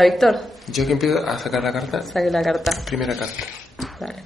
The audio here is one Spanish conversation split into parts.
¿Empieza Víctor? Yo que empiezo a sacar la carta. Saque la carta. Primera carta. Dale.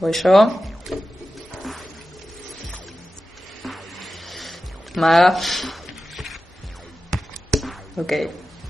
Voy yo. Maga. Ok.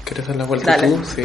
¿Quieres dar la vuelta Dale. tú? Sí.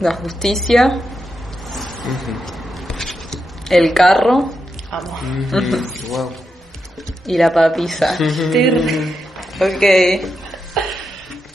La justicia. El carro Vamos. Wow. y la papisa. Ok.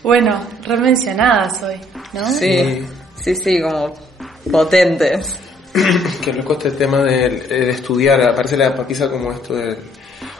Bueno, remencionadas hoy, ¿no? Sí. Sí, sí, como potentes. Qué loco este tema de, de estudiar, aparece la papisa como esto de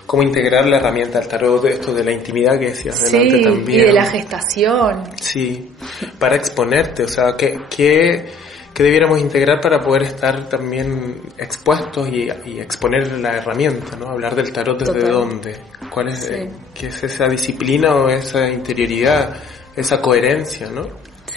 cómo integrar la herramienta al tarot, esto de la intimidad que decías Sí, delante y también. de la gestación. Sí, para exponerte, o sea, ¿qué, qué, qué debiéramos integrar para poder estar también expuestos y, y exponer la herramienta, ¿no? Hablar del tarot desde Total. dónde, cuál es, Sí. qué es esa disciplina o esa interioridad, esa coherencia, ¿no?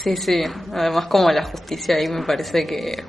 Sí, sí. Además como la justicia ahí me parece que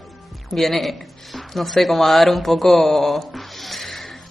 viene, no sé, como a dar un poco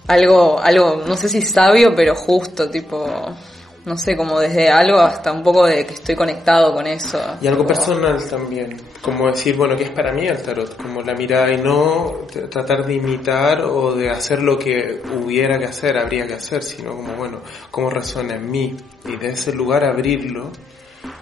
algo, algo, no sé si sabio, pero justo, tipo, no sé, como desde algo hasta un poco de que estoy conectado con eso. Y algo Como- personal también, como decir, bueno, ¿qué es para mí el tarot? Como la mirada y no tratar de imitar o de hacer lo que hubiera que hacer, habría que hacer, sino como, bueno, cómo resuena en mí y de ese lugar abrirlo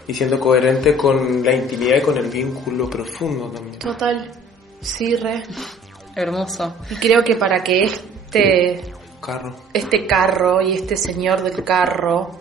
y siendo coherente con la intimidad y con el vínculo profundo también. Total. Sí, re. Hermoso. Y creo que para que este, Carro. este carro y este señor del carro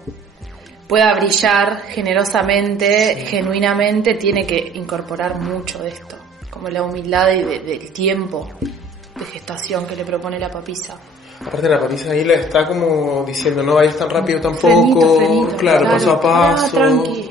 pueda brillar generosamente, genuinamente, tiene que incorporar mucho de esto. Como la humildad y de- del tiempo de gestación que le propone la papisa. Aparte la papisa ahí le está como diciendo no vayas tan rápido tampoco, Frenito, frenito, claro, claro. paso a Ah, paso, tranqui.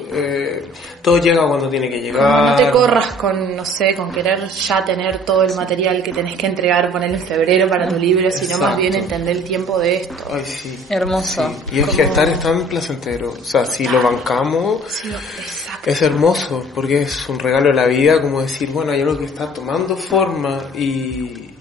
Todo llega cuando tiene que Como llegar. no te corras con, no sé, con querer ya tener todo el material que tenés que entregar, poner en febrero para tu libro, sino más bien entender el tiempo de esto. Ay, sí. Hermoso. Sí, Y el Como- gestar es tan placentero. O sea, si lo bancamos, Sí, exacto. es hermoso, porque es un regalo de la vida, como decir, bueno, hay algo que está tomando forma y, y,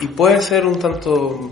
y puede ser un tanto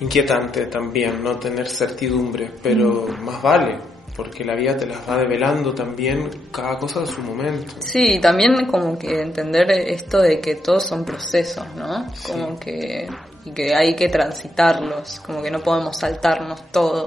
inquietante también, no tener certidumbre, pero más vale, porque la vida te las va develando también cada cosa a su momento. Sí, también como que entender esto de que todos son procesos, ¿no? Como que y que hay que transitarlos, como que no podemos saltarnos todo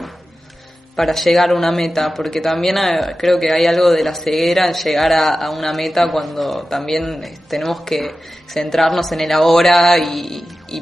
para llegar a una meta, porque también eh, creo que hay algo de la ceguera en llegar a, a una meta cuando también eh, tenemos que centrarnos en el ahora y, y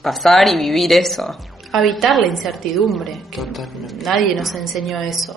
pasar y vivir eso. Habitar la incertidumbre. Totalmente. Nadie nos enseñó eso.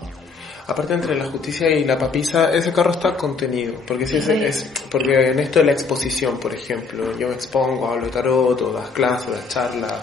Aparte entre la justicia y la papisa, ese carro está contenido, porque si es, es- porque en esto de la exposición, por ejemplo, yo me expongo, hablo de tarot, das clases, das charlas,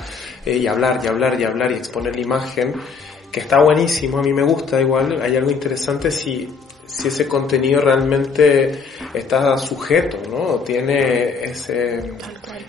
eh, y hablar, y hablar, y hablar, y exponer la imagen, que está buenísimo, a mí me gusta igual, hay algo interesante si, si ese contenido realmente está sujeto, ¿no? Tiene ese,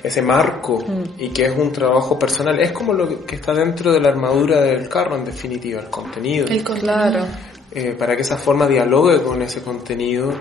ese marco, y que es un trabajo personal, es como lo que está dentro de la armadura del carro, en definitiva, el contenido El contenido. eh, para que esa forma dialogue con ese contenido,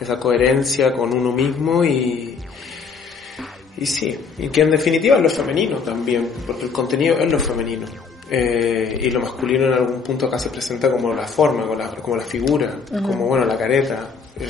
esa coherencia con uno mismo y, y sí, y que en definitiva es lo femenino también, porque el contenido es lo femenino. Eh, y lo masculino en algún punto acá se presenta como la forma, como la, como la figura, como bueno, la careta, eh,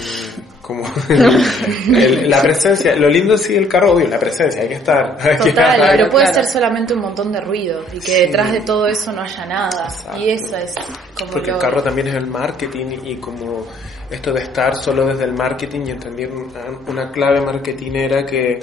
como el- la presencia. Lo lindo sí del carro, obvio, la presencia, hay que estar. hay que Total, estar. pero puede ser solamente un montón de ruido y que Sí. detrás de todo eso no haya nada. Exacto. Y eso es como Porque el carro también es el marketing y como esto de estar solo desde el marketing y entender una, una clave marketinera que,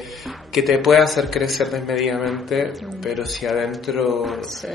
que te puede hacer crecer desmedidamente, pero si adentro Sí,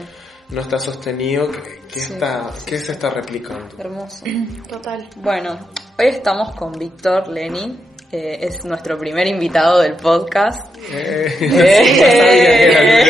no está sostenido, ¿qué, qué Sí. está, qué se está replicando? hermoso. Total. Bueno, hoy estamos con Víctor Leni, eh, es nuestro primer invitado del podcast. Eh, Eh.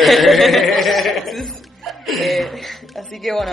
Eh, así que bueno.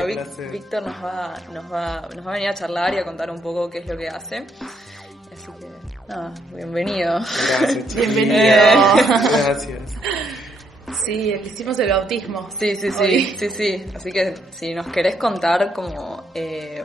Víctor nos va, nos, va, nos va a venir a charlar y a contar un poco qué es lo que hace. Así que, nada, bienvenido. Gracias, Bienvenido. Gracias. Sí, le hicimos el bautismo. Sí, sí, sí, Hoy. sí, sí. Así que si nos querés contar como eh,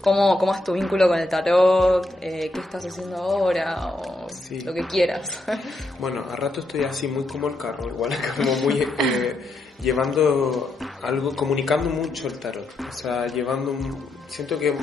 ¿Cómo, ¿Cómo es tu vínculo con el tarot? Eh, ¿Qué estás haciendo ahora? O Sí. lo que quieras. Bueno, a rato estoy así muy como el carro, igual como muy eh, llevando algo, comunicando mucho el tarot. O sea, llevando un, siento que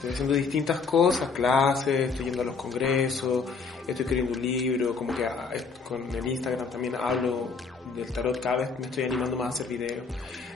estoy haciendo distintas cosas, clases, estoy yendo a los congresos, estoy escribiendo un libro, como que ah, con el Instagram también hablo del tarot, cada vez me estoy animando más a hacer videos.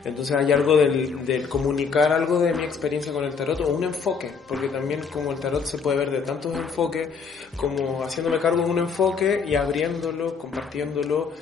Entonces hay algo del, del comunicar algo de mi experiencia con el tarot o un enfoque, porque también como el tarot se puede ver de tantos enfoques, como haciéndome cargo de un enfoque y abriéndolo, compartiéndolo,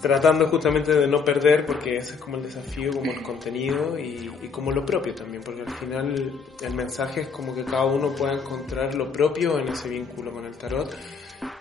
tratando justamente de no perder, porque ese es como el desafío, como el contenido y, como lo propio también, porque al final el mensaje es como que cada uno pueda encontrar lo propio en ese vínculo con el tarot,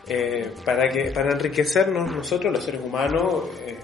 eh, para, que, para enriquecernos nosotros los seres humanos eh,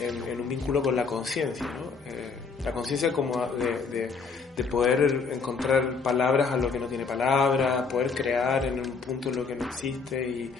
en, un vínculo con la conciencia, ¿no? Eh, la conciencia como de, de- de poder encontrar palabras a lo que no tiene palabras, poder crear en un punto lo que no existe y,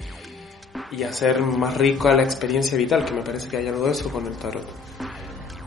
y hacer más rica la experiencia vital, que me parece que hay algo de eso con el tarot.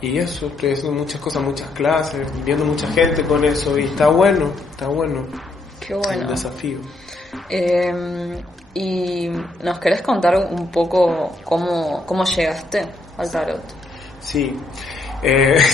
Y eso, estoy haciendo muchas cosas, muchas clases, viendo mucha gente con eso y está bueno, está bueno. Qué Es bueno. un desafío. Eh, ¿Y nos querés contar un poco cómo, cómo llegaste al tarot? Sí. Eh,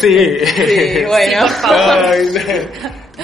sí. Sí, bueno. Ay,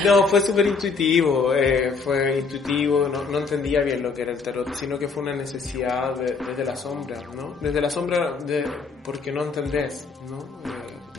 no, fue súper intuitivo, eh, fue intuitivo, no, no entendía bien lo que era el tarot, sino que fue una necesidad de- desde la sombra, ¿no? Desde la sombra, de, porque no entendés, ¿no?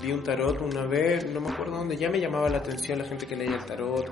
Vi un tarot una vez, no me acuerdo dónde, ya me llamaba la atención la gente que leía el tarot,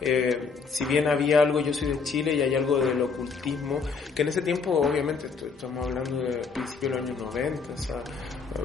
eh, si bien había algo, yo soy de Chile y hay algo del ocultismo, que en ese tiempo, obviamente, estamos hablando de principio de los años 90, o sea,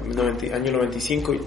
90 año 95, y-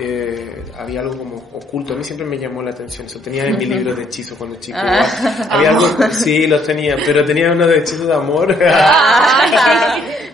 eh, había algo como oculto, a mí siempre me llamó la atención, eso tenía en mi libro de hechizos cuando chico, Ah. había algo, sí, los tenía, pero tenía uno de hechizos de amor.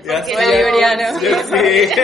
Ya era libriano. Sí, sí.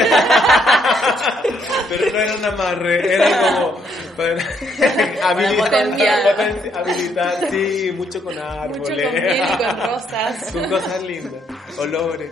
Pero no era un amarre, era como para habilitar, habilitar, sí, mucho con árboles. Mucho con miel y con rosas. Son cosas lindas, olores.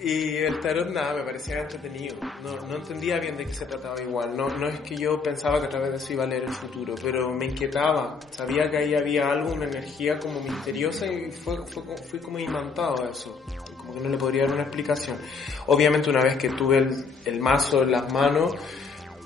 Y el tarot nada, me parecía entretenido. No, no entendía bien de qué se trataba igual. No, no es que yo pensaba que a través de eso iba a leer el futuro, pero me inquietaba. Sabía que ahí había algo, una energía como misteriosa y fue, fue, fui como imantado a eso. Como que no le podría dar una explicación. Obviamente una vez que tuve el, el mazo en las manos,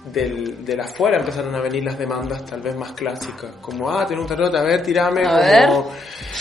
del, de la afuera empezaron a venir las demandas tal vez más clásicas. Como, ah, tiene un tarot, a ver, tirame. A como,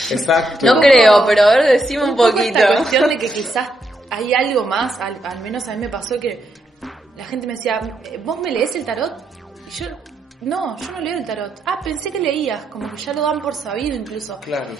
Exacto. No creo, pero a ver, decime un, poquito. esta cuestión de que quizás hay algo más, al, al menos a mí me pasó que la gente me decía, ¿vos me lees el tarot? Y yo, no, yo no leo el tarot. Ah, pensé que leías, como que ya lo dan por sabido incluso. Claro.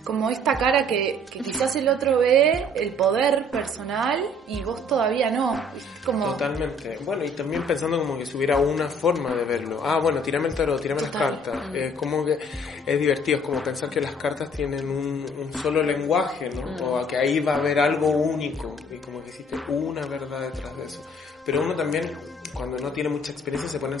Como esta cara que, que quizás el otro ve, el poder personal, y vos todavía no. Como... Totalmente. Bueno, y también pensando como que si hubiera una forma de verlo. Ah, bueno, tirame el tarot, tirame las Total. cartas. Es como que es divertido, es como pensar que las cartas tienen un, un solo lenguaje, ¿no? O a que ahí va a haber algo único y como que existe una verdad detrás de eso. Pero uno también, cuando no tiene mucha experiencia, se pone en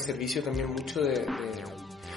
servicio también mucho de, de,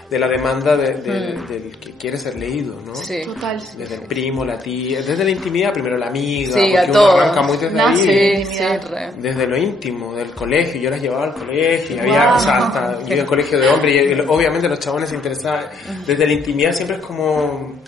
de la demanda de- de- del que quiere ser leído, ¿no? Sí. Total. Desde el primo, la tía, desde la intimidad, primero la amiga, Sí, porque a uno todo. arranca muy desde Nace. ahí Sí, sí, re. desde lo íntimo del colegio, yo las llevaba al colegio, y Wow. había, o sea, hasta yo iba al colegio de hombre y, y obviamente los chabones se interesaban, desde la intimidad siempre es como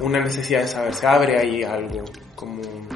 una necesidad de saber, se abre ahí algo, como una-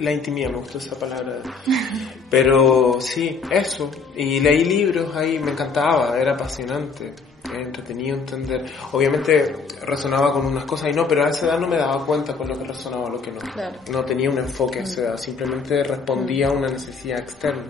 la intimidad, me gustó esa palabra, pero sí, eso, y leí libros ahí, me encantaba, era apasionante. Entretenido entender. Obviamente resonaba con unas cosas y no, pero a esa edad no me daba cuenta con lo que resonaba o lo que no. Claro. No tenía un enfoque a esa edad, simplemente respondía a una necesidad externa.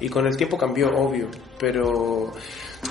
Y con el tiempo cambió, obvio, pero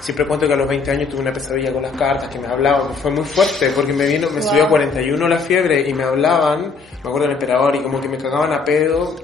siempre cuento que a los 20 años tuve una pesadilla con las cartas, que me hablaban, fue muy fuerte, porque me vino, me subió a 41 la fiebre y me hablaban, me acuerdo del emperador, y como que me cagaban a pedo,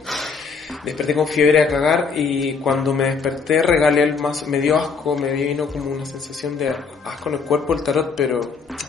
desperté con fiebre a cagar y cuando me desperté regalé el mazo, me dio asco, me vino como una sensación de asco en el cuerpo el tarot, pero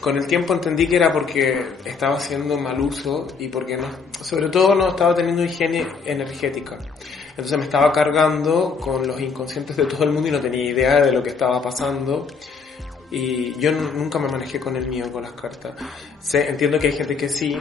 con el tiempo entendí que era porque estaba haciendo mal uso y porque no, sobre todo no estaba teniendo higiene energética. Entonces me estaba cargando con los inconscientes de todo el mundo y no tenía idea de lo que estaba pasando. Y yo nunca me manejé con el mío, con las cartas. Sé, entiendo que hay gente que sí,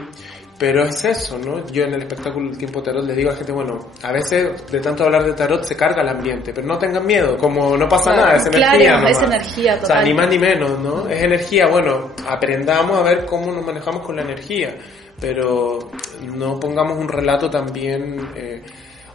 Pero es eso, ¿no? Yo en el espectáculo del tiempo tarot les digo a la gente, bueno, a veces de tanto hablar de tarot se carga el ambiente, pero no tengan miedo, como no pasa nada, es energía. Claro, es energía O sea, total. ni más ni menos, ¿no? Es energía, bueno, aprendamos a ver cómo nos manejamos con la energía, pero no pongamos un relato también eh,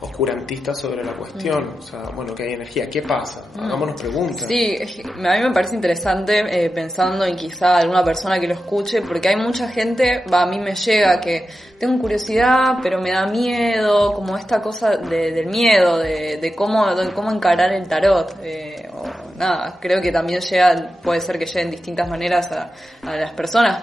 oscurantista sobre la cuestión. O sea, bueno, que hay energía, ¿qué pasa? Hagámonos preguntas. Sí, a mí me parece interesante eh, pensando en quizá alguna persona que lo escuche, porque hay mucha gente, va, a mí me llega que tengo curiosidad, pero me da miedo, como esta cosa de- del miedo, de, de cómo, de cómo encarar el tarot. eh, o nada, creo que también llega, puede ser que lleguen distintas maneras a, a las personas,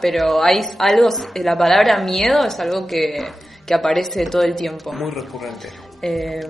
pero hay algo, la palabra miedo es algo que, que aparece todo el tiempo. Muy recurrente. Eh,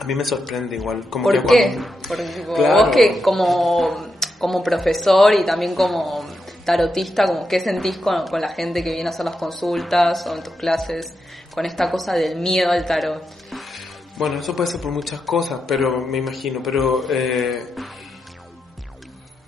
A mí me sorprende igual. Como ¿Por que qué? cuando- Porque tipo, Claro. vos que como, como profesor y también como tarotista, como qué sentís con, con la gente que viene a hacer las consultas o en tus clases, con esta cosa del miedo al tarot. Bueno, eso puede ser por muchas cosas, pero me imagino, pero eh,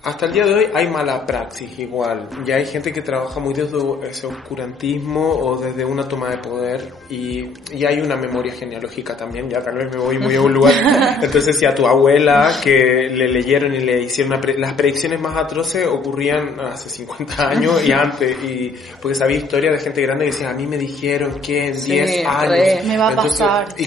hasta el día de hoy hay mala praxis igual. Ya hay gente que trabaja muy desde ese oscurantismo o desde una toma de poder y, y hay una memoria genealógica también, ya tal vez me voy muy a un lugar. Entonces si a tu abuela que le leyeron y le hicieron pre- las predicciones más atroces ocurrían hace 50 años y antes, y porque sabía historia de gente grande que decía, a mí me dijeron que en Sí, 10 años re. Me va a Entonces, pasar. Y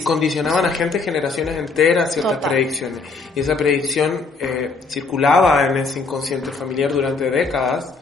condicionaban a gente generaciones enteras ciertas Total. predicciones. Y esa predicción eh, circulaba en ese inconsciente familiar durante décadas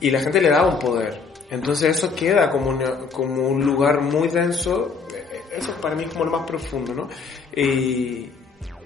y la gente le daba un poder. Entonces eso queda como, una- como un lugar muy denso, eh, eso para mí es como lo más profundo, ¿no? Y,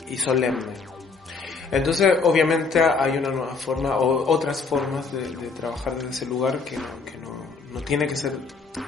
y solemne. Entonces, obviamente hay una nueva forma o otras formas de, de trabajar desde ese lugar que no, que no, no tiene que ser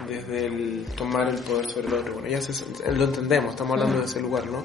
desde el tomar el poder sobre el otro. Bueno, ya se- lo entendemos, estamos hablando de ese lugar, ¿no?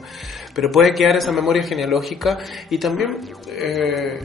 Pero puede quedar esa memoria genealógica y también eh,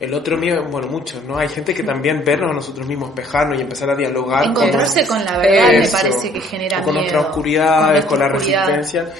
el otro miedo, bueno, muchos, ¿no? Hay gente que también vernos a nosotros mismos, vejarnos y empezar a dialogar. Encontrarse con la verdad me Eso, parece que genera o con miedo. nuestras oscuridades, con, nuestra oscuridad. resistencia.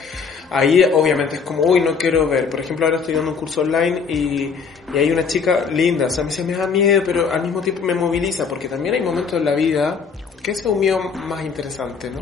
Ahí obviamente es como, uy, no quiero ver. Por ejemplo, ahora estoy dando un curso online y, y hay una chica linda, o sea, me dice, me da miedo, pero al mismo tiempo me moviliza, porque también hay momentos en la vida que ese es un miedo más interesante, ¿no?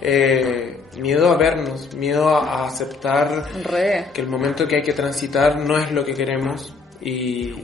Eh, miedo a vernos, miedo a, a aceptar Re. que el momento que hay que transitar no es lo que queremos y,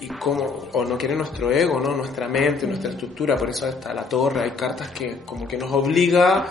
y cómo, o no quiere nuestro ego, ¿no? Nuestra mente, nuestra estructura, por eso está la torre, hay cartas que como que nos obliga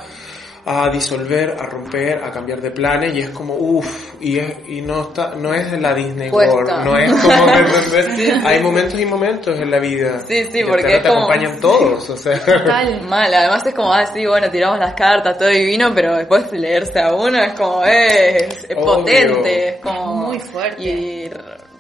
a disolver, a romper, a cambiar de planes y es como uff, y es, y no está, no es la Disney Cuesta. World, no es como ¿me entendés? hay momentos y momentos en la vida. Sí, sí, porque es te como- acompañan todos, o sea. Total. Mal, además es como, ah, sí, bueno, tiramos las cartas, todo divino, pero después leerse a uno es como, eh, es, es Obvio. potente, es como... Muy fuerte. Y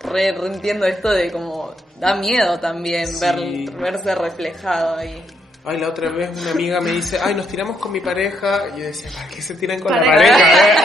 re, re entiendo esto de como, da miedo también Sí. ver, verse reflejado ahí. Ay, la otra vez una amiga me dice, ay, nos tiramos con mi pareja. Y yo decía, ¿para qué se tiran con la pareja? eh?"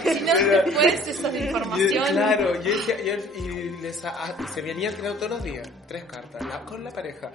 Si no, después esa Yo- información. claro, yo decía, yo- y les, ah, se venían tirando todos los días, tres cartas, la- con la pareja.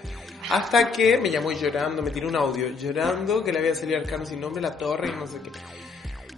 Hasta que me llamó llorando, me tiró un audio, llorando que le había salido arcano sin nombre, la torre y no sé qué.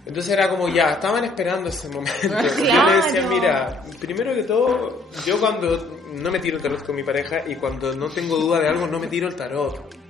Entonces era como ya, estaban esperando ese momento. Yo le decía, mira, primero que todo, yo cuando no me tiro el tarot con mi pareja y cuando no tengo duda de algo, no me tiro el tarot.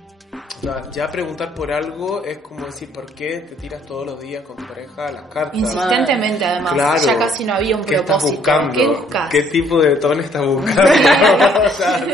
Sea, ya preguntar por algo es como decir, ¿por qué te tiras todos los días con tu pareja las cartas? Insistentemente, además. Claro. Ya casi no había un ¿Qué estás propósito. buscando? ¿Qué buscas? ¿Qué tipo de tono estás buscando? o sea,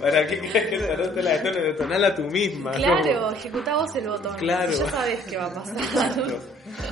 ¿para qué crees que el tarot te la detone? Detonala tú misma. Claro, ¿no? ejecuta vos el botón. Claro. Ya sabes qué va a pasar.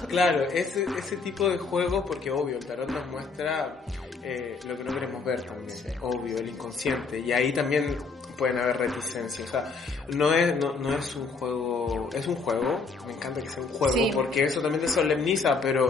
Claro, ese, ese tipo de juego, porque obvio, el tarot nos muestra eh, lo que no queremos ver también, obvio, el inconsciente, y ahí también pueden haber reticencias, o sea, no es, no, no es un juego, es un juego, me encanta que sea un juego, Sí. porque eso también te solemniza, pero...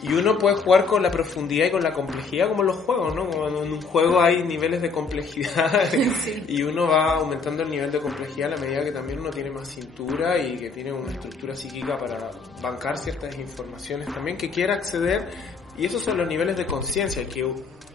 Y uno puede jugar con la profundidad y con la complejidad como en los juegos, ¿no? Como en un juego hay niveles de complejidad Sí. y uno va aumentando el nivel de complejidad a la medida que también uno tiene más cintura y que tiene una estructura psíquica para bancar ciertas informaciones también que quiera acceder y esos son los niveles de conciencia que,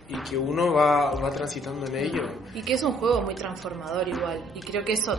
y que uno va, va transitando en ello. Y que es un juego muy transformador igual. Y creo que eso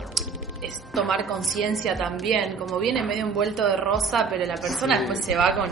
es tomar conciencia también. Como viene medio envuelto de rosa, pero la persona Sí. después se va con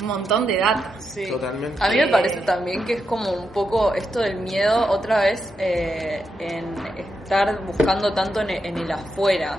un montón de datos. Sí. Totalmente. A mí me parece también que es como un poco esto del miedo otra vez eh, en estar buscando tanto en, en el afuera.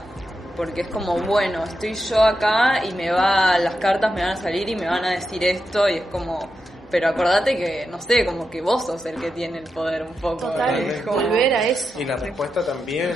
porque es como, bueno, estoy yo acá y me va, las cartas me van a salir y me van a decir esto y es como, pero acordate que, no sé, como que vos sos el que tiene el poder un poco. Total, es como- volver a eso. Y la respuesta también.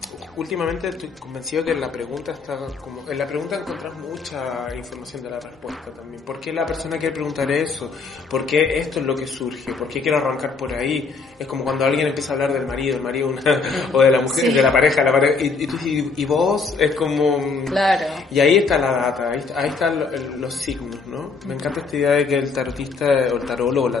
Últimamente estoy convencido que en la pregunta está como en la pregunta encontrás mucha información de la respuesta también. ¿Por qué la persona quiere preguntar eso? ¿Por qué esto es lo que surge? ¿Por qué quiero arrancar por ahí? Es como cuando alguien empieza a hablar del marido, el marido una- o de la mujer, Sí. de la pareja, la pareja y, y, tú- y- y vos es como Claro. y ahí está la data, ahí, ahí están lo- el- los signos, ¿no? Me encanta esta idea de que el tarotista o el tarólogo la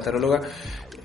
taróloga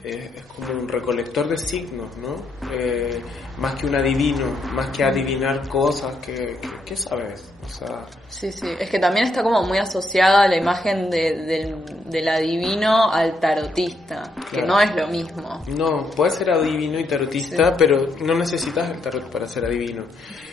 eh, es como un recolector de signos, ¿no? Eh, más que un adivino, más que adivinar cosas, que, ¿qué sabes? O sea, Sí, sí, es que también está como muy asociada la imagen de- del, del adivino al tarotista, que no es lo mismo. no, puedes ser adivino y tarotista, pero no necesitas el tarot para ser adivino.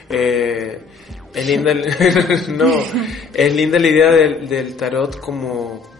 Eh, es linda, el- no, es linda la idea del, del tarot como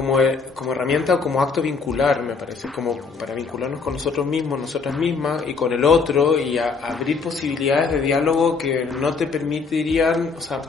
como, eh, como herramienta o como acto vincular, me parece, como para vincularnos con nosotros mismos, nosotras mismas y con el otro y abrir posibilidades de diálogo que no te permitirían, o sea,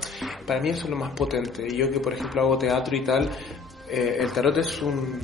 para mí eso es lo más potente. Yo que por ejemplo hago teatro y tal, eh, el tarot es un,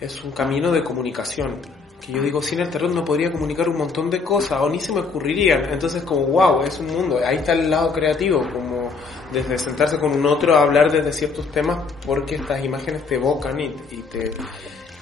es un camino de comunicación. Que yo digo, sin el tarot no podría comunicar un montón de cosas o ni se me ocurrirían. Entonces como, wow, es un mundo. Ahí está el lado creativo, como desde sentarse con un otro a hablar desde ciertos temas porque estas imágenes te evocan y, y te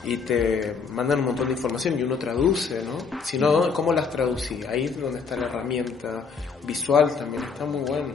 y te mandan un montón de información y uno traduce, ¿no? Si no, ¿cómo las traducí? Ahí es donde está la herramienta visual también, está muy bueno.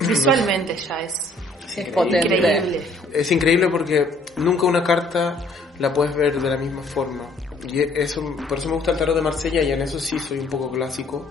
Visualmente ya es Es increíble. Es increíble porque nunca una carta la puedes ver de la misma forma. Y eso, por eso me gusta el tarot de Marsella y en eso sí soy un poco clásico.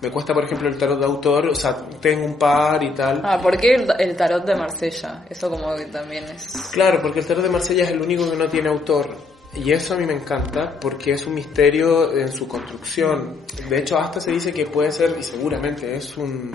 Me cuesta, por ejemplo, el tarot de autor, o sea, tengo un par y tal. Ah, ¿por qué el, el tarot de Marsella? Eso como que también es... Claro, porque el tarot de Marsella es el único que no tiene autor. Y eso a mí me encanta porque es un misterio en su construcción. De hecho, hasta se dice que puede ser, y seguramente es un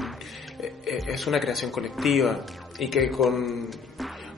eh, es una creación colectiva y que con,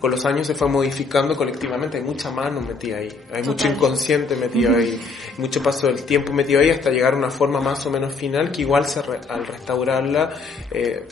con los años se fue modificando colectivamente. Hay mucha mano metida ahí, hay mucho Total. inconsciente metido ahí, mucho paso del tiempo metido ahí hasta llegar a una forma más o menos final que igual se re- al restaurarla eh,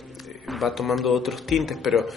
va tomando otros tintes, pero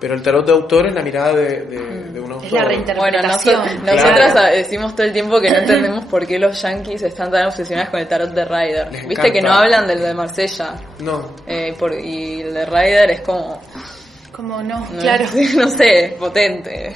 pero el tarot de autor es la mirada de, de, de un autor. Es la Bueno, reinterpretación. noso- Claro. nosotras decimos todo el tiempo que no entendemos por qué los yankees están tan obsesionados con el tarot de Ryder. Viste que no hablan del de Marsella. No, Eh, por- y el de Ryder es como... Como no, No, claro. no sé, potente.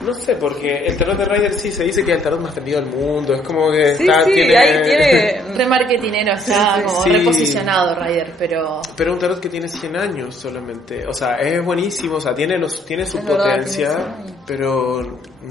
No sé, porque el tarot de Ryder sí se dice que es el tarot más vendido del mundo. Es como que Sí, está, sí, tiene... ahí tiene... Re marketinero está como sí. reposicionado Ryder, pero Pero un tarot que tiene 100 años solamente. O sea, es buenísimo, o sea, tiene los tiene su Es verdad, potencia, tiene 100 años. pero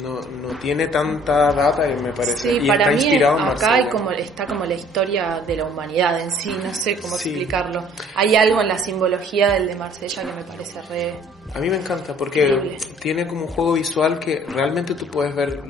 no, no tiene tanta data, me parece. sí, y para está mí inspirado en acá hay como, está como la historia de la humanidad en sí, no sé cómo explicarlo. Hay algo en la simbología del de Marsella que me parece re... A mí me encanta porque Increíble. tiene como un juego visual que realmente tú puedes ver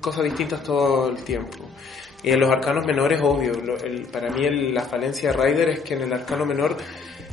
cosas distintas todo el tiempo. Y en los arcanos menores, obvio, lo- el- para mí el- la falencia de Ryder es que en el arcano menor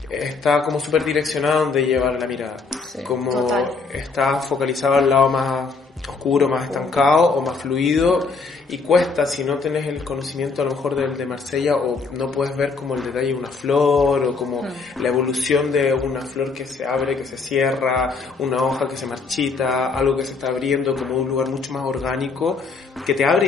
está como súper direccionado donde llevar la mirada. Sí, como total. está focalizado al lado más oscuro, más estancado o más fluido y cuesta si no tenés el conocimiento a lo mejor del de Marsella o no puedes ver como el detalle de una flor o como la evolución de una flor que se abre, que se cierra, una hoja que se marchita, algo que se está abriendo como un lugar mucho más orgánico que te abre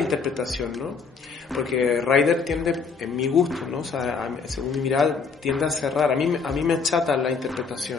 interpretación, ¿no? Porque Ryder tiende, en mi gusto, ¿no? O sea, a- según mi mirada, tiende a cerrar. A mí, a mí me achata la interpretación.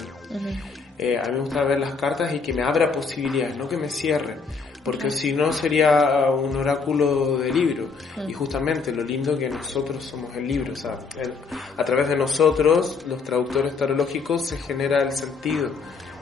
Eh, a mí me gusta ver las cartas y que me abra posibilidades, no que me cierre. Porque si no sería un oráculo de libro. Y justamente lo lindo que nosotros somos el libro. O sea, el- a través de nosotros, los traductores tarológicos, se genera el sentido.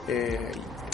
Eh,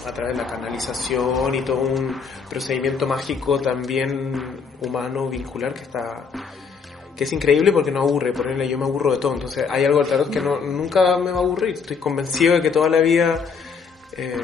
a través de la canalización y todo un procedimiento mágico también humano, vincular, que está que es increíble porque no aburre, por ejemplo yo me aburro de todo, entonces hay algo del tarot que no, nunca me va a aburrir, estoy convencido de que toda la vida eh,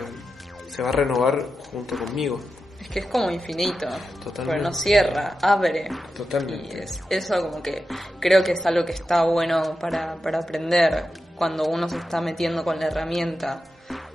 se va a renovar junto conmigo, Es que es como infinito. Totalmente. Pero no cierra, abre. totalmente. Y es, eso como que creo que es algo que está bueno para, para aprender cuando uno se está metiendo con la herramienta.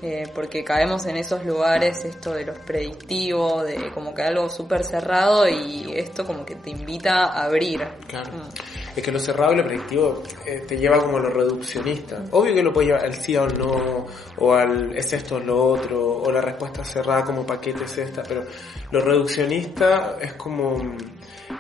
Eh, porque caemos en esos lugares, esto de los predictivos, de como que algo súper cerrado y esto como que te invita a abrir. Claro. Mm. Es que lo cerrado y lo predictivo eh, te lleva como a lo reduccionista. Obvio que lo puede llevar al sí o no, o al es esto o lo otro, o la respuesta cerrada como paquete es esta, pero lo reduccionista es como,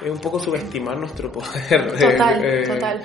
es un poco subestimar nuestro poder. Total, eh, total.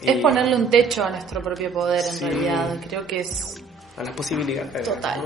Es ponerle un techo a nuestro propio poder en realidad, creo que es... A las posibilidades. Total.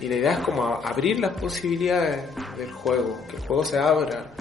Y la idea es como abrir las posibilidades del juego, que el juego se abra.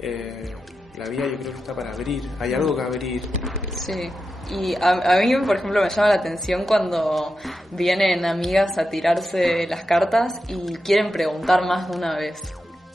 Eh, la vida yo creo que está para abrir, hay algo que abrir. Sí, y a, mí, por ejemplo, me llama la atención cuando vienen amigas a tirarse las cartas y quieren preguntar más de una vez.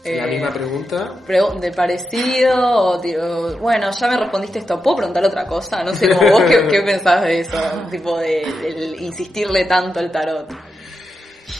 la misma eh, pregunta. de parecido, o bueno, ya me respondiste esto, ¿puedo preguntar otra cosa? No sé, como vos, ¿qué, qué pensás de eso? tipo, de, de insistirle tanto al tarot.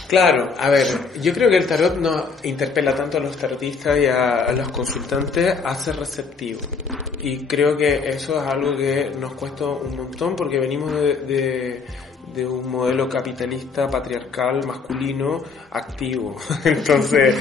Claro, a ver, yo creo que el tarot no interpela tanto a los tarotistas y a, los consultantes a ser receptivo. Y creo que eso es algo que nos cuesta un montón porque venimos de, de, un modelo capitalista, patriarcal, masculino, activo. Entonces,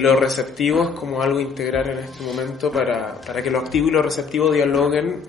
lo receptivo es como algo integral en este momento para, para que lo activo y lo receptivo dialoguen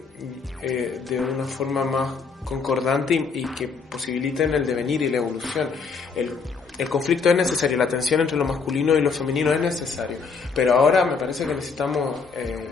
eh, de una forma más concordante y, que posibiliten el devenir y la evolución. El, el, conflicto es necesario, la tensión entre lo masculino y lo femenino es necesario, pero ahora me parece que necesitamos eh,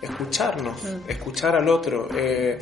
escucharnos, mm. escuchar al otro, eh,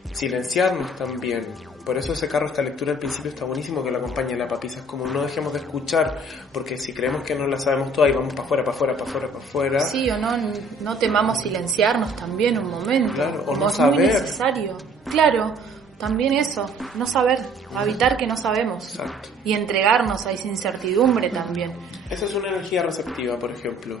silenciarnos también. Por eso ese carro, esta lectura al principio está buenísimo que lo acompañe la papisa. Es como no dejemos de escuchar, porque si creemos que no la sabemos toda y vamos para afuera, para afuera, para afuera, para afuera. Sí, o no, no temamos silenciarnos también un momento. Claro, o no saber. Es necesario. Claro también eso, no saber, evitar que no sabemos. Exacto. Y entregarnos a esa incertidumbre también. Esa es una energía receptiva, por ejemplo.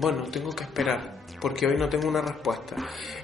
Bueno, tengo que esperar, porque hoy no tengo una respuesta.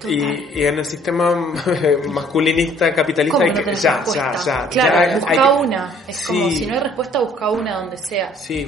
Y, y, en el sistema masculinista capitalista hay que... Ya, ya, ya, Claro, busca una. Es como si no hay respuesta, busca una donde sea. Sí,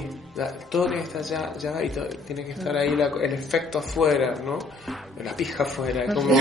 todo tiene que estar ya, ya, y tiene que estar ahí el efecto afuera, ¿no? La pija afuera, como...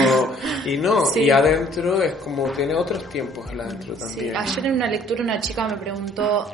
y no, y adentro es como tiene otros tiempos adentro también. Sí. Ayer en una lectura una chica me preguntó,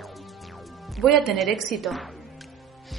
¿voy a tener éxito?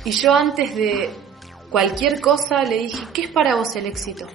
Y yo antes de cualquier cosa le dije, ¿qué es para vos el éxito?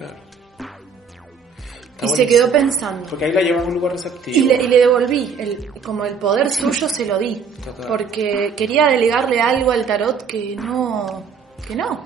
y se quedó pensando. Porque ahí la llevas a un lugar receptivo. Y le, y le devolví, el, como el poder suyo se lo di. Porque quería delegarle algo al tarot que no. que no.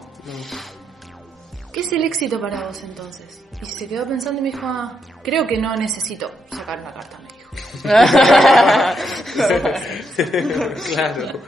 ¿Qué es el éxito para vos entonces? Y se quedó pensando y me dijo, ah, creo que no necesito sacar una carta, me dijo. claro.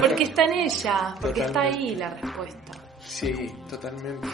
Porque está en ella, porque está ahí la respuesta. Sí, totalmente.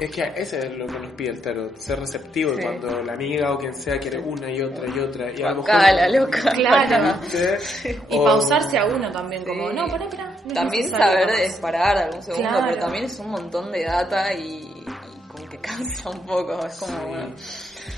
Es que ese es lo que nos pide el tarot, ser receptivo cuando la amiga o quien sea quiere una y otra y otra. Y a lo mejor, loca. Claro. Y pausarse a uno también, como, no, para, para. también saber disparar algún segundo, pero también es un montón de data y, como que cansa un poco. Es como, bueno.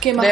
¿Qué más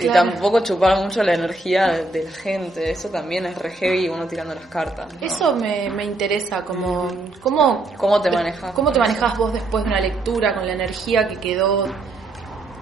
Y tampoco chupar mucho la energía de, la gente. Eso también es re heavy uno tirando las cartas. Eso me, me interesa, como cómo, cómo te manejas. ¿Cómo te manejas vos después de una lectura con la energía que quedó?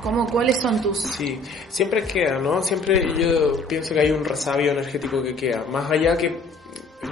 ¿Cómo, ¿Cuáles son tus...? Sí, siempre queda, ¿no? Siempre yo pienso que hay un resabio energético que queda. Más allá que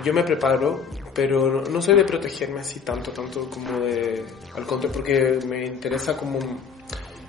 yo me preparo, pero no, soy de protegerme así tanto, tanto como de... Al contrario, porque me interesa como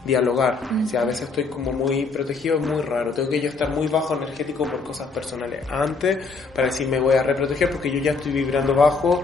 dialogar. O sea, a veces estoy como muy protegido, es muy raro. Tengo que yo estar muy bajo energético por cosas personales antes para decir me voy a reproteger porque yo ya estoy vibrando bajo,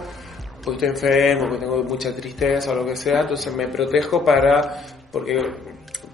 porque estoy enfermo, porque tengo mucha tristeza o lo que sea. Entonces me protejo para, porque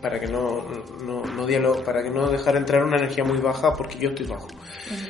para que no, no, no diálogo, para que no dejar entrar una energía muy baja porque yo estoy bajo.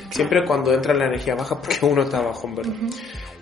Siempre cuando entra la energía baja porque uno está bajo, en verdad.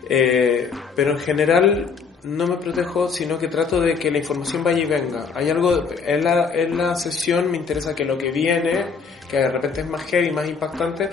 eh, pero en general no me protejo, sino que trato de que la información vaya y venga. Hay algo, en la, en la sesión me interesa que lo que viene, que de repente es más heavy, más impactante,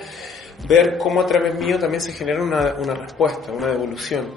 ver cómo a través mío también se genera una, una respuesta, una devolución.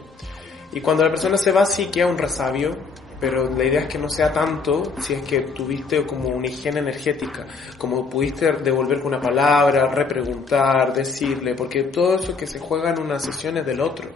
Y cuando la persona se va, sí queda un resabio, pero la idea es que no sea tanto si es que tuviste como una higiene energética, como pudiste devolver con una palabra, repreguntar, decirle, porque todo eso que se juega en una sesión es del otro.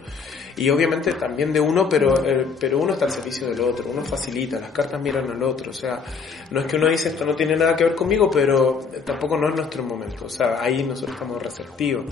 Y obviamente también de uno, pero, eh, pero uno está al servicio del otro, uno facilita, las cartas miran al otro, o sea, no es que uno dice esto no tiene nada que ver conmigo, pero tampoco no es nuestro momento, o sea, ahí nosotros estamos receptivos.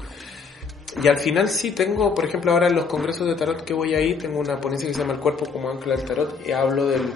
Y al final sí tengo, por ejemplo, ahora en los congresos de tarot que voy ahí, tengo una ponencia que se llama El cuerpo como ancla del tarot y hablo del,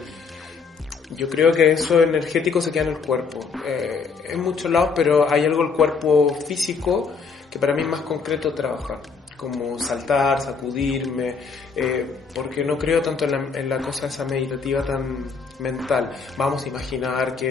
yo creo que eso energético se queda en el cuerpo. Eh, en muchos lados, pero hay algo el cuerpo físico que para mí es más concreto trabajar como saltar, sacudirme, eh, porque no creo tanto en la, en la, cosa esa meditativa tan mental. Vamos a imaginar que...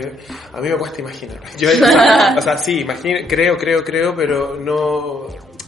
A mí me cuesta imaginar. Yo, o sea, sí, imagino, creo, creo, creo, pero no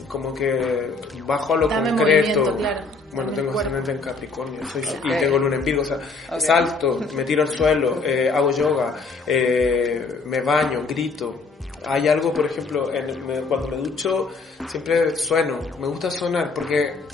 como que bajo a lo Dame concreto. Claro, bueno, tengo ascendente en Capricornio soy, okay. y tengo luna en Virgo, o sea, okay. salto, me tiro al suelo, eh, hago yoga, eh, me baño, grito. Hay algo, por ejemplo, en el, cuando me ducho siempre sueno, me gusta sonar porque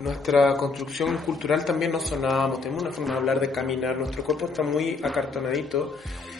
nuestra construcción cultural también nos sonábamos, tenemos una forma de hablar, de caminar, nuestro cuerpo está muy acartonadito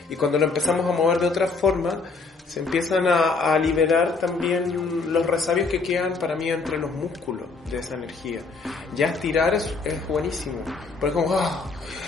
y cuando lo empezamos a mover de otra forma, se empiezan a, a, liberar también los resabios que quedan para mí entre los músculos de esa energía. Ya estirar es, es buenísimo, porque como, ah,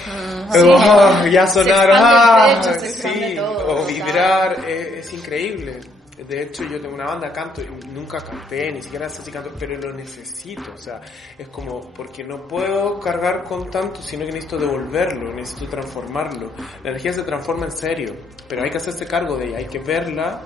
Mm, ah, ya sonar, ah, pecho, se sí, todo, o vibrar, es, es increíble. De hecho, yo tengo una banda, canto, y nunca canté, ni siquiera sé si canto, pero lo necesito. O sea, es como, porque no puedo cargar con tanto, sino que necesito devolverlo, necesito transformarlo. La energía se transforma en serio, pero hay que hacerse cargo de ella, hay que verla,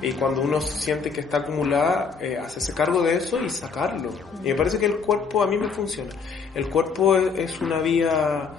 y cuando uno siente que está acumulada, eh, hacerse cargo de eso y sacarlo. Y me parece que el cuerpo a mí me funciona. El cuerpo es, es una vía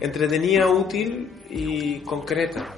entretenida, útil y concreta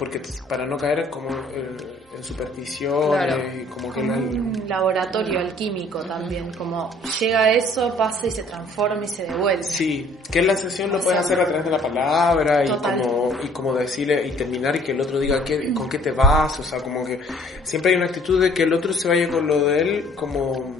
porque para no caer como en, en supersticiones Claro. y como que Como un laboratorio alquímico también, como llega eso, pasa y se transforma y se devuelve. Sí, que en la sesión lo puedes hacer a través de la palabra y como, y como decirle y terminar y que el otro diga qué, con qué te vas, o sea, como que siempre hay una actitud de que el otro se vaya con lo de él como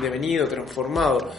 devenido, transformado.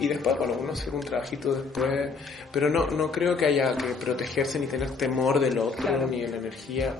Y después, bueno, uno hacer un trabajito después, pero no, no creo que haya que protegerse ni tener temor del otro, Claro. ni de la energía.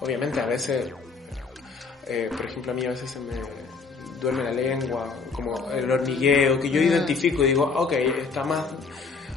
Obviamente a veces, eh, por ejemplo, a mí a veces se me duerme la lengua, como el hormigueo, que yo identifico y digo, ok, está más,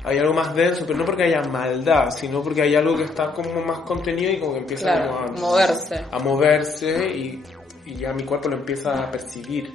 hay algo más denso, pero no porque haya maldad, sino porque hay algo que está como más contenido y como que empieza Claro, a moverse. a moverse y, y ya mi cuerpo lo empieza a percibir.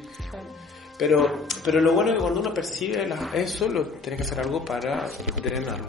Pero, pero lo bueno es que cuando uno percibe la- eso, lo tiene que hacer algo para drenarlo.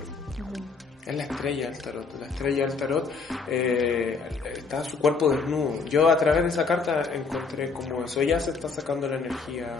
Es la estrella del tarot. La estrella del tarot eh, está su cuerpo desnudo. Yo a través de esa carta encontré como eso. Ya se está sacando la energía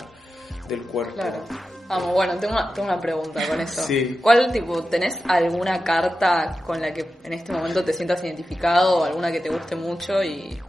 del cuerpo. Claro. Vamos, bueno, tengo una, tengo una pregunta con eso. Sí. ¿Cuál, tipo, tenés alguna carta con la que en este momento te sientas identificado o alguna que te guste mucho y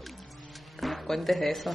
que nos cuentes de eso?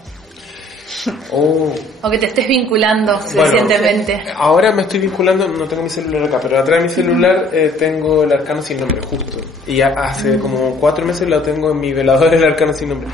Oh. O que te estés vinculando Bueno, recientemente. Ahora me estoy vinculando, no tengo mi celular acá, pero atrás de mi celular eh, tengo el arcano sin nombre, justo. Y hace como cuatro meses lo tengo en mi velador el arcano sin nombre.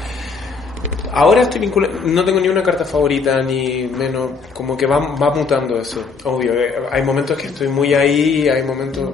Ahora estoy vinculado, no tengo ni una carta favorita, ni menos, como que va, va mutando eso, obvio. eh, Hay momentos que estoy muy ahí, hay momentos...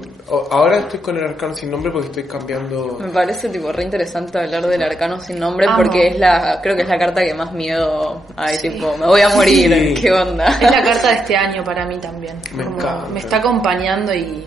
Ahora estoy con el arcano sin nombre porque estoy cambiando... Me parece tipo re interesante hablar del arcano sin nombre Amo. porque es la, creo que es la carta que más miedo hay, Sí. tipo, me voy a morir, Sí. ¿qué onda? Es la carta de este año para mí también. Me Como encanta. me está acompañando y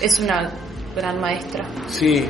es una gran maestra. Sí.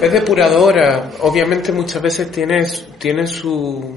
Es depuradora. Obviamente muchas veces tiene, tiene su...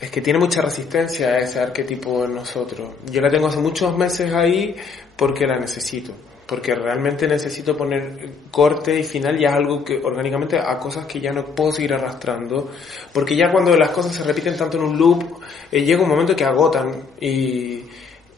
Es que tiene mucha resistencia a ese arquetipo en nosotros. Yo la tengo hace muchos meses ahí porque la necesito. Porque realmente necesito poner corte y final es algo que orgánicamente a cosas que ya no puedo seguir arrastrando. Porque ya cuando las cosas se repiten tanto en un loop, eh, llega un momento que agotan. Y,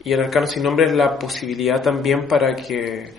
y el arcano sin nombre es la posibilidad también para que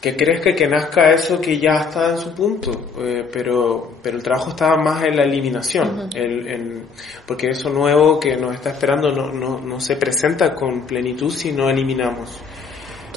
que crezca y que nazca eso que ya está en su punto, eh, pero, pero el trabajo estaba más en la eliminación, el- en- porque eso nuevo que nos está esperando no, no, no se presenta con plenitud si no eliminamos.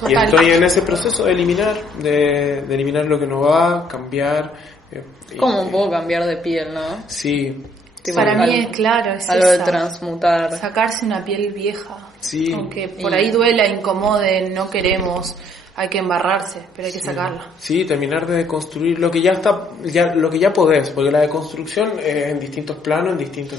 Y estoy en ese proceso de eliminar, de, de eliminar lo que no va, cambiar. eh, y- Como un poco cambiar de piel, ¿no? Sí, Tipo, para mí algo- es claro, es Algo de transmutar. sacarse una piel vieja. Sí. Aunque por Y- ahí duela, incomode, no queremos, hay que embarrarse, pero hay que sacarla. Sí, terminar de construir lo que ya está, ya, lo que ya podés, porque la deconstrucción es en distintos planos, en distintos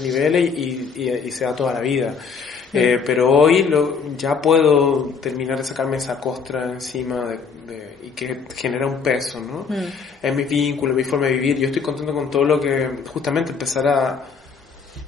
niveles y, y, y se da toda la vida. Eh, pero hoy lo, ya puedo terminar de sacarme esa costra encima de, de- y que genera un peso, ¿no? Es mi vínculo, mi forma de vivir. Yo estoy contento con todo lo que justamente empezar a,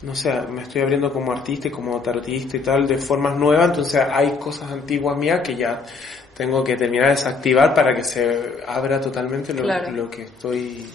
no sé, me estoy abriendo como artista y como tarotista y tal, de formas nuevas, entonces hay cosas antiguas mías que ya tengo que terminar de desactivar para que se abra totalmente lo, Claro. lo que estoy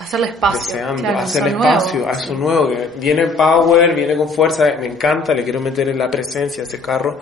Hacerle espacio. deseando, claro, hacer eso espacio nuevo. a eso nuevo, que viene power, viene con fuerza, me encanta, le quiero meter en la presencia a ese carro,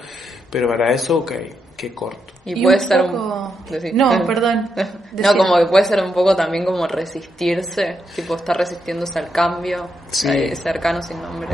pero para eso, ok, que corto. Y, Y puede un ser poco- un... decí. No, perdón. No, como que puede ser un poco también como resistirse, tipo estar resistiéndose al cambio, Sí. eh, cercano sin nombre.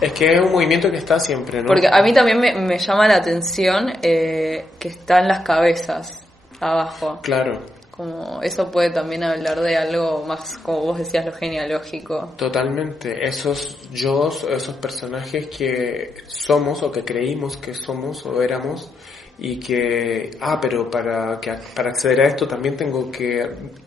Es que es un movimiento que está siempre, ¿no? Porque a mí también me, me llama la atención eh, que está en las cabezas, abajo. Claro, Como eso puede también hablar de algo más, como vos decías, lo genealógico. totalmente. Esos yo, esos personajes que somos o que creímos que somos o éramos y que, ah, pero para, que, para acceder a esto también tengo que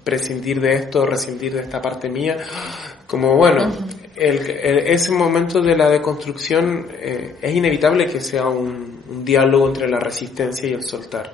prescindir de esto, rescindir de esta parte mía. Como bueno, el, el- ese momento de la deconstrucción eh, es inevitable que sea un, un diálogo entre la resistencia y el soltar.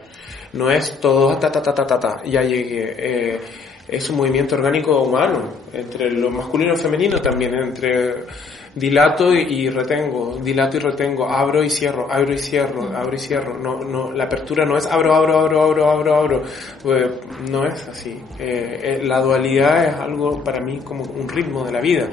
No es todo ta ta ta ta ta ta, ya llegué. Eh, es un movimiento orgánico humano, entre lo masculino y femenino también, entre dilato y, retengo, dilato y retengo, abro y cierro, abro y cierro, abro y cierro. No, no, la apertura no es abro, abro, abro, abro, abro, abro. Pues, no es así. Eh, eh, la dualidad es algo para mí como un ritmo de la vida.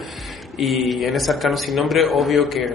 Y en ese arcano sin nombre, obvio que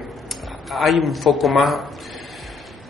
hay un foco más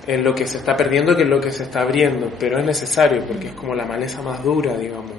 en lo que se está perdiendo que en lo que se está abriendo, pero es necesario porque es como la maleza más dura, digamos,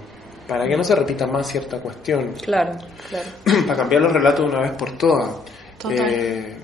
para que no se repita más cierta cuestión, Claro, claro. para cambiar los relatos de una vez por todas. Total. Eh,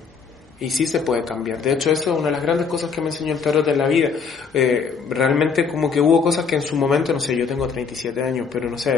y sí se puede cambiar. De hecho, eso es una de las grandes cosas que me enseñó el tarot en la vida. Eh, realmente como que hubo cosas que en su momento, no sé, yo tengo 37 años, pero no sé,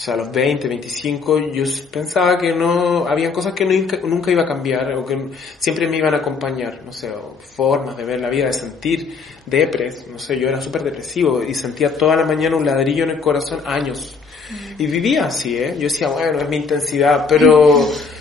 sea, a los 20, 25, yo pensaba que no, habían cosas que nunca, nunca iba a cambiar o que siempre me iban a acompañar, no sé, o formas de ver la vida, de sentir depres, no sé, yo era súper depresivo y sentía toda la mañana un ladrillo en el corazón años. Y vivía así, ¿eh? Yo decía, bueno, es mi intensidad, pero...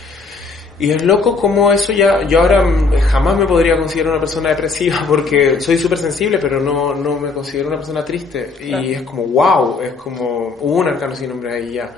Y es loco como eso ya, yo ahora jamás me podría considerar una persona depresiva porque soy súper sensible, pero no, no me considero una persona triste. Y Claro. es como, wow, es como, hubo un arcano sin nombre ahí ya.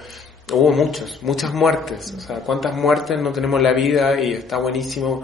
Hubo muchos, muchas muertes. O sea, cuántas muertes no tenemos en la vida y está buenísimo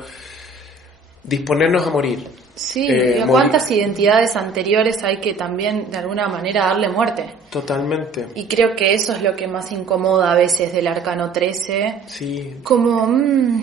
disponernos a morir. Sí, Eh, y cuántas identidades anteriores hay que también de alguna manera darle muerte. Totalmente. Y creo que eso es lo que más incomoda a veces del arcano 13. Sí, Como, mm,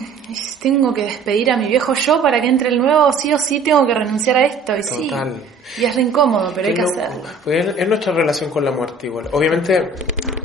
tengo que despedir a mi viejo yo para que entre el nuevo, sí o sí tengo que renunciar a esto. Y sí, Total. y es re incómodo, pero hay que hacerlo. Pues es nuestra relación con la muerte igual. Obviamente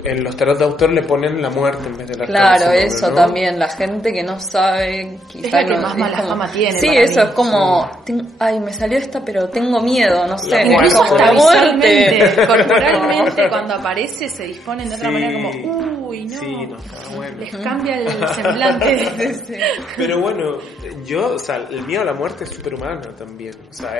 en los tarot de autor le ponen la muerte en vez de la Claro, eso también, la gente que no sabe, quizá la que no- más es mala como- fama tiene Sí, para eso mí. es como, ten- ay, me salió esta, pero tengo miedo, no sé, es. Incluso hasta visualmente, corporalmente, cuando aparece se disponen de otra Sí. manera como, uy, no. Sí, no, está bueno. Les cambia el semblante. Pero bueno, yo, o sea, el miedo a la muerte es súper humano también. O sea,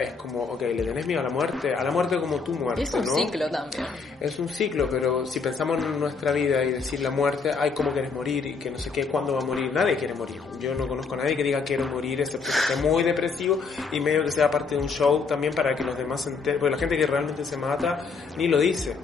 es como, ok, le tenés miedo a la muerte, a la muerte como tu muerte, Y es un ¿no? ciclo también. Es un ciclo, pero si pensamos en nuestra vida y decir la muerte, ay, ¿cómo quieres morir? Y que no sé qué, ¿cuándo va a morir? Nadie quiere morir. Yo no conozco a nadie que diga quiero morir, excepto que esté muy depresivo y medio que sea parte de un show también para que los demás se enteren. Porque la gente que realmente se mata ni lo dice.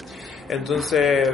Entonces,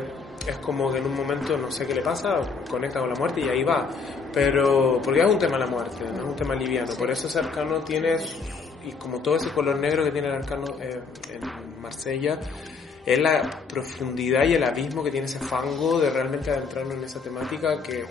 es como que en un momento no sé qué le pasa, conecta con la muerte y ahí va. Pero, porque es un tema la muerte, no es un tema liviano. Por eso ese arcano tiene, y como todo ese color negro que tiene el arcano eh, en Marsella, es la profundidad y el abismo que tiene ese fango de realmente adentrarnos en esa temática que,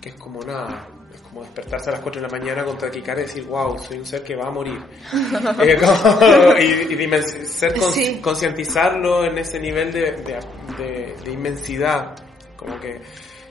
que es como nada, es como despertarse a las 4 de la mañana con taquicardia y decir, wow, soy un ser que va a morir. Eh, como- y y ser cons- Sí. concientizarlo en ese nivel de, de, de- de inmensidad, como que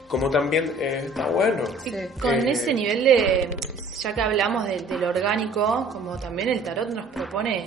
como también eh, está bueno. Sí, Sí. con Eh, ese nivel de, ya que hablamos de, de lo orgánico, como también el tarot nos propone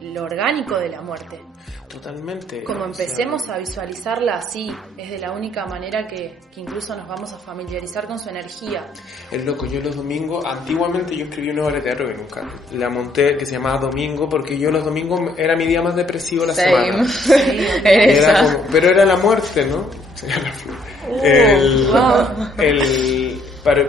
lo orgánico de la muerte. Totalmente. Como o sea, empecemos a visualizarla así, es de la única manera que, que incluso nos vamos a familiarizar con su energía. Es loco, yo los domingos, antiguamente yo escribí una obra de teatro que nunca la monté, que se llamaba Domingo, porque yo los domingos era mi día más depresivo de la Same. semana. Era como- pero era la muerte, ¿no? el, wow. el- para-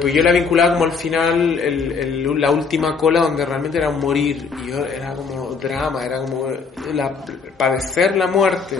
pues yo la vinculaba como al final, el, el- la última cola donde realmente era un morir, y yo era como drama, era como la, padecer la muerte.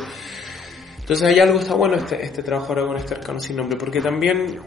Entonces hay algo está bueno este, este trabajo ahora con este arcano sin nombre, porque también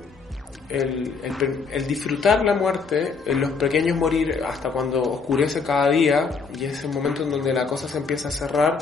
el, el, el disfrutar la muerte, los pequeños morir hasta cuando oscurece cada día y es el momento en donde la cosa se empieza a cerrar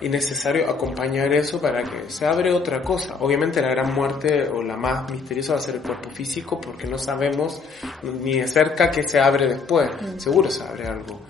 y necesario acompañar eso para que se abre otra cosa. Obviamente la gran muerte o la más misteriosa va a ser el cuerpo físico porque no sabemos ni de cerca qué se abre después. Seguro se abre algo.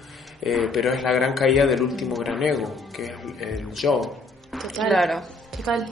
Eh, pero es la gran caída del último gran ego, que es el yo. Total. Claro. Total.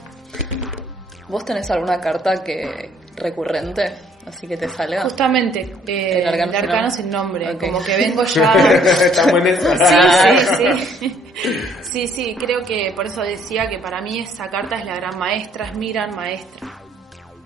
¿Vos tenés alguna carta que recurrente? Así que te salga. Justamente, eh, El arcano el arcano sin nombre. Como que vengo ya. Estamos en esa. Sí, sí, sí. Sí, sí, creo que por eso decía que para mí esa carta es la gran maestra, es mi gran maestra.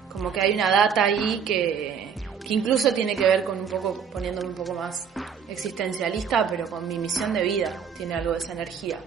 Como que hay una data ahí que, que incluso tiene que ver con un poco, poniéndome un poco más existencialista, pero con mi misión de vida, tiene algo de esa energía.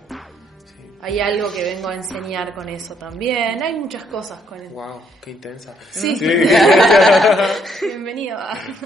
Hay algo que vengo a enseñar con eso también, hay muchas cosas con eso. Wow, qué intensa. Sí, Sí. bienvenido.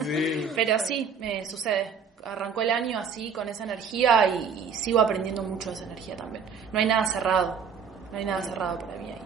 Sí. Pero sí, me sucede. Arrancó el año así, con esa energía y, sigo aprendiendo mucho de esa energía también. No hay nada cerrado. No hay nada cerrado para mí ahí.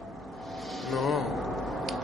No.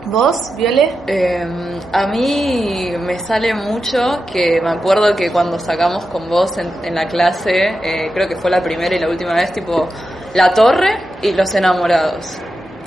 ¿Vos, Viole? Eh, a mí me sale mucho que me acuerdo que cuando sacamos con vos en, en la clase, eh, creo que fue la primera y la última vez, tipo, la torre y los enamorados.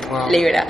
Wow. Libra.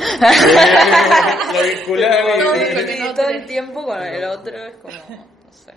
Lo vincular el otro. todo el tiempo con el otro es como, no sé.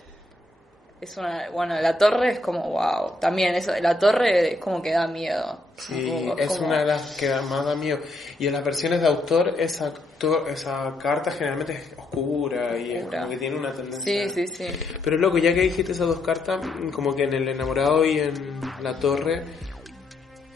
Es una, bueno, la torre es como, wow. También eso, la torre es como que da miedo. Sí, es una de las que más da miedo. Y en las versiones de autor, esa, actor- esa carta generalmente es oscura y es Oscura. como que tiene una tendencia. Sí, sí, sí. Pero loco, ya que dijiste esas dos cartas, como que en el enamorado y en la torre,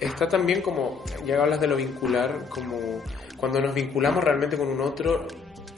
está también como, ya hablas de lo vincular, como cuando nos vinculamos realmente con un otro,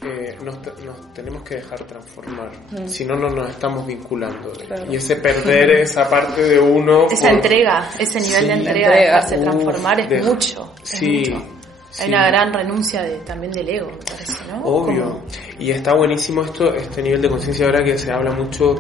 eh, nos, nos tenemos que dejar transformar. Si no, no nos estamos vinculando. Claro. Y ese perder esa parte de uno. Esa por- entrega, ese nivel Sí, de entrega, entrega. de dejarse transformar es de- mucho. es Sí, mucho. Sí. Hay una gran renuncia de, también del ego, me parece, ¿no? Obvio. Y está buenísimo esto, este nivel de conciencia ahora que se habla mucho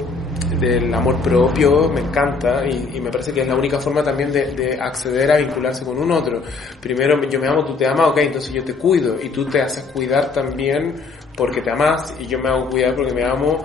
del amor propio, me encanta y, y me parece que es la única forma también de, de acceder a vincularse con un otro. Primero yo me amo, tú te amas, ok, entonces yo te cuido y tú te haces cuidar también porque te amas y yo me hago cuidar porque me amo.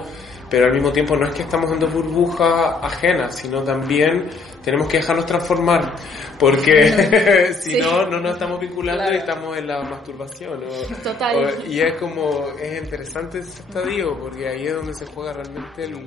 Pero al mismo tiempo no es que estamos en dos burbujas ajenas, sino también tenemos que dejarnos transformar, porque si no, no nos estamos vinculando Claro. y estamos en la masturbación. o- Total. o- y es como, es interesante ese estadio, porque ahí es donde se juega realmente el,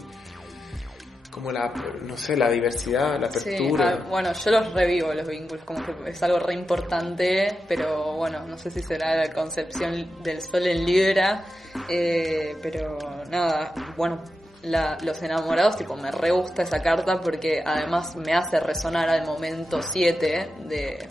como la, no sé, la diversidad, la Sí, apertura. ah, bueno, yo los revivo los vínculos, como que es algo re importante, pero bueno, no sé si será la concepción del sol en Libra, eh, pero nada, bueno, la- los enamorados, tipo, me re gusta esa carta porque además me hace resonar al momento 7 de,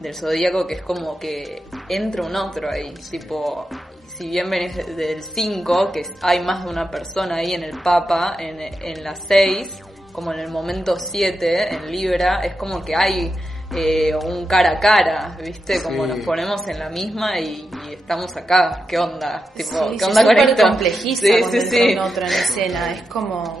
del zodíaco, que es como que entra un otro ahí, tipo, si bien venís de- del 5, que hay más de una persona ahí en el Papa, en, en la 6, como en el momento 7, en Libra, es como que hay eh, un cara a cara, ¿viste? Como Sí. nos ponemos en la misma y, y estamos acá, ¿qué onda? Tipo, Sí, ¿qué sí, onda con súper esto? complejiza Sí, un otro en escena. Es como,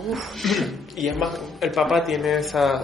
uff, Y es más, el papá tiene esa,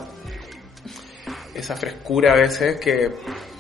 esa frescura a veces que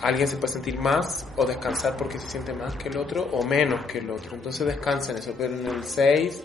alguien se puede sentir más o descansar porque se siente más que el otro o menos que el otro. Entonces descansa en eso. Pero en el 6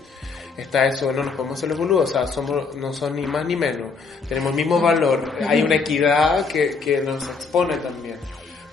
está eso, no nos podemos hacer los boludos, o sea, somos, no son ni más ni menos. Tenemos el mismo valor. Hay una equidad que, que nos expone también.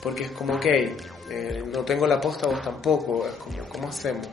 Porque es como, ok, eh, no tengo la posta, vos tampoco. Es como, ¿cómo hacemos?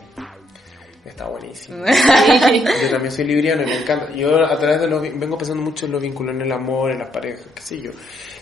Está buenísimo. Yo también soy libriano y me encanta. Yo a través de los vengo pensando mucho en los vínculos, en el amor, en las parejas, qué sé yo.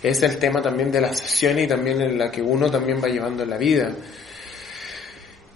Es el tema también de la sesión y también en la que uno también va llevando en la vida.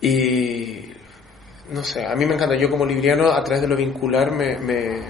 Y no sé, a mí me encanta. Yo como libriano a través de lo vincular me, me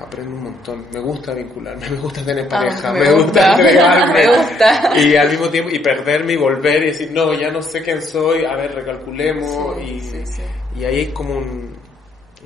aprendo un montón. Me gusta vincularme, me gusta tener pareja, Ah, me me, gusta, gusta, entregarme. me gusta. Y al mismo tiempo, y perderme y volver y decir, no, ya no sé quién soy, a ver, recalculemos. Sí, y, sí, sí. y ahí hay como un,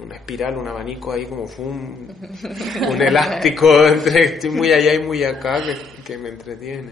una espiral, un abanico ahí como un, un elástico entre estoy muy allá y muy acá que, que me entretiene.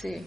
Sí.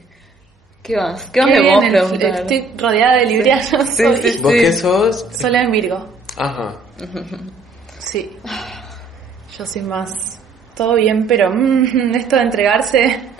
¿Qué más? ¿Qué más qué me bien, vos el- preguntar? estoy rodeada de librianos. Sí, sí, ¿Vos qué sos? Sola en Virgo. Ajá. Sí. Yo soy más. Todo bien, pero mm, esto de entregarse.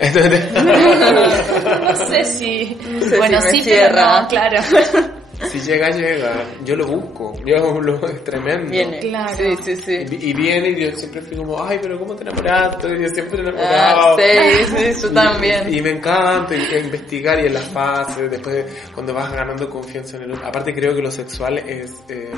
No sé si. sé bueno, si sí, cierra. pero no, claro. Si llega, llega. Yo lo busco. Yo lo es tremendo. Viene. Claro. Sí, sí, sí. Y, y viene y yo siempre fui como, ay, pero ¿cómo te enamoraste? Y yo siempre Ah, enamorado. sí, sí, yo Y- también. Y, me encanta y- y investigar y en las fases, después cuando vas ganando confianza en el otro. Aparte creo que lo sexual es... eh,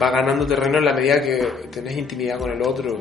va ganando terreno en la medida que tenés intimidad con el otro.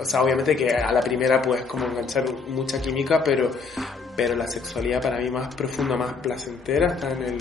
O sea, obviamente que a la primera puedes como enganchar mucha química, pero, pero la sexualidad para mí más profunda, más placentera está en el,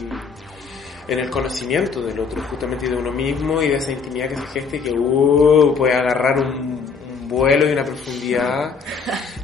en el conocimiento del otro, justamente y de uno mismo y de esa intimidad que se gesta y que uh, puede agarrar un, un vuelo y una profundidad.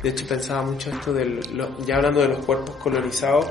De hecho pensaba mucho esto del, lo- ya hablando de los cuerpos colonizados,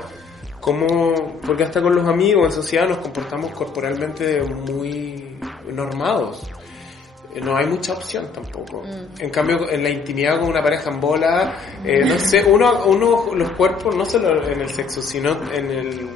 cómo, porque hasta con los amigos en sociedad nos comportamos corporalmente muy normados. Eh, No hay mucha opción tampoco. En cambio, en la intimidad con una pareja en bola, eh, no sé, uno, uno, los cuerpos, no solo en el sexo, sino en, el,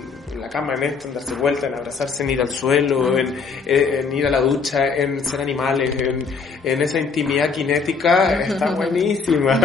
la cama, en esto, en darse vuelta, en abrazarse, en ir al suelo, en, en ir a la ducha, en ser animales, en, en esa intimidad kinética, está buenísima.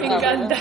Me encanta.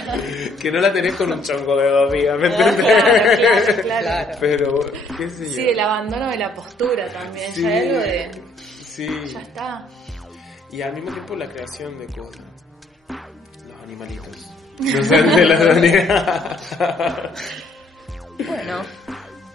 que no la tenés con un chongo de dos días, ¿me Claro, entendés? claro, claro. Claro. Pero, qué sé yo. Sí, el abandono de la postura también. Sí. Ya algo de. Sí. Ya está. Y al mismo tiempo la creación de cosas. Los animalitos. No sé, de la Bueno,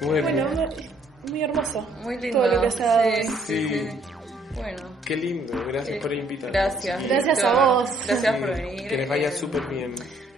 Bueno, Bueno, muy hermoso. muy lindo. Todo lo que se ha dado. Sí, sí, Sí. sí. Bueno. qué lindo. Gracias eh, por invitarme. Gracias. Gracias Víctor. a vos. Gracias Sí, por venir. Que les vaya Eh, súper bien.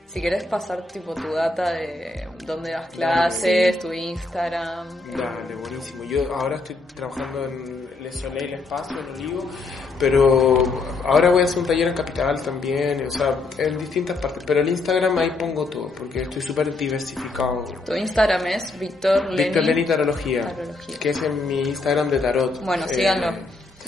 Si querés pasar tipo tu data de dónde das clases, tu Instagram. Dale, buenísimo. Yo ahora estoy trabajando en Le Soleil, el espacio, en Olivo, pero ahora voy a hacer un taller en Capital también, o sea, en distintas partes. Pero el Instagram ahí pongo todo, porque estoy súper diversificado. Tu Instagram es Víctor Leni. Víctor Leni Tarología, Tarología. que es en mi Instagram de tarot. Bueno, Eh, síganlo.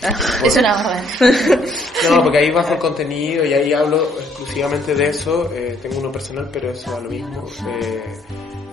Es una orden. No, porque ahí bajo el contenido y ahí hablo exclusivamente de eso. Eh, tengo uno personal, pero eso a lo mismo. Eh,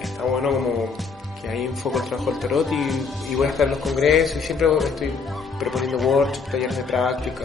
está bueno como que ahí enfoco el trabajo del tarot y, y voy a estar en los congresos y siempre estoy proponiendo workshops, talleres de práctica.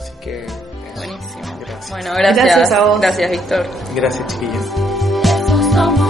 Así que eso. Buenísimo. Gracias. Bueno, gracias. Gracias a vos. Gracias, Víctor. Gracias, chiquillos.